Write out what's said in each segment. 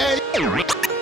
Hey,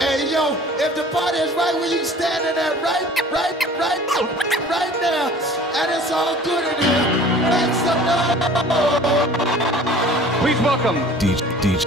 hey, yo, if the party is right where you standing at, right, right, right, right now, and it's all good in here, make some noise. Please welcome DJ, DJ,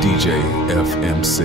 DJ FMC.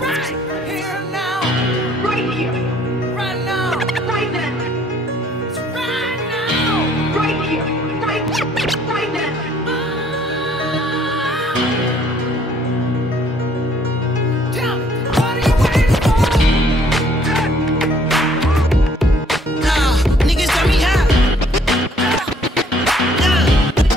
Right here now. Right here. Right now. Right now. It's right now. Right here. Right. Right now. Tell ah.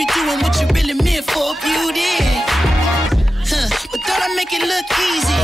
Be doing what you really meant for, beauty. Huh, but thought I make it look easy.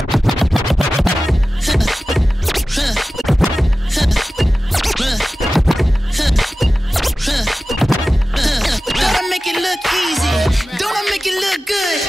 Don't I make it look easy? Don't I make it look good?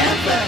Never,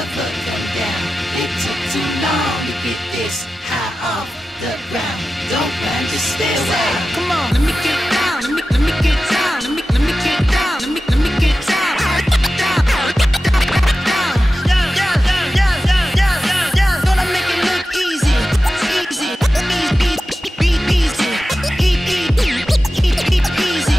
ever come down. It took too long to get this high off the ground. Don't just stay away. Come on, let me get down. Let me let me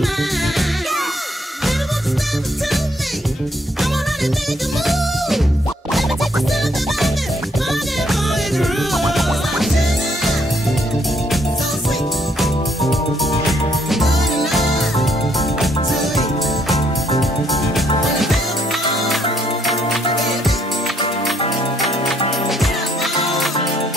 mind.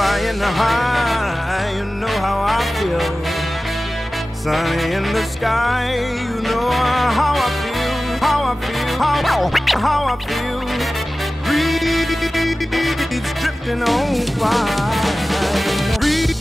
Flying high, you know how I feel. Sunny in the sky, you know how I feel, how I feel, how, how I feel. Breeze drifting on by. Breeze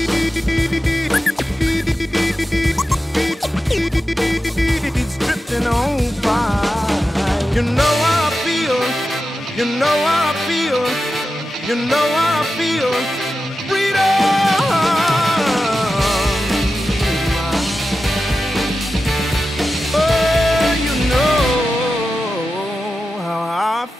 drifting on by. You know I feel, you know I feel, you know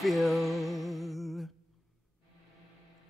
feel.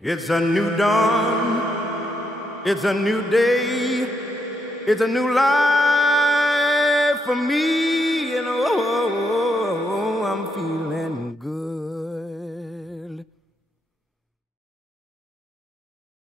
It's a new dawn. It's a new day. It's a new life for me.